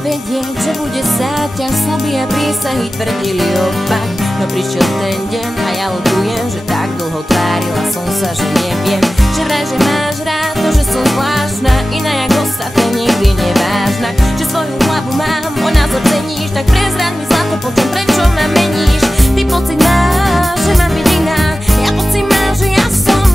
vedieť, že bude záťaž Sluby a prísahy tvrdili opak. No prišiel ten deň a ja lutujem Že tak dlho tvárila som sa, že neviem. Že vraj, že máš rád to, že som zvláštna Iná jak ostatné nikdy nevážna. Že svoju hlavu mám, o názor ceníš Tak prezrad mi zlato, potom prečo ma meníš. Ty pocit máš, že mám byť iná Ja pocit máš, že ja som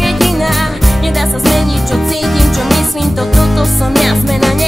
jediná. Nedá sa zmeniť, čo cítim, čo myslím To toto som ja, zmena nehrozí,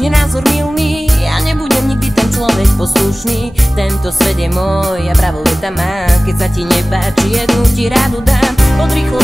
je názor milný. Ja nebudem nikdy ten človek poslušný. Tento svet je môj a bravo veta má. Keď sa ti nepáči jednu ti radu dám. Pod rýchlo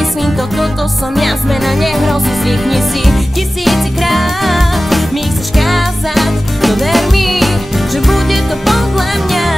myslím To toto som ja, zmena nehrozí. Zvykni si tisícikrát. Mi chceš kázať, no ver mi Že bude to podľa mňa.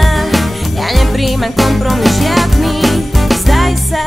Ja nepríjmam kompromis žiadny. Zdaj sa,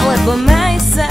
alebo maj sa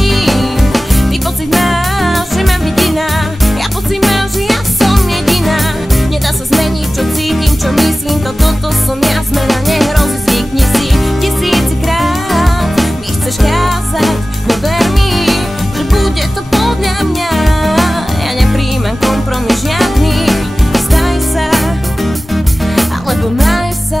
começa,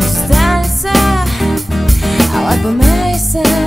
está, está, a hora começa.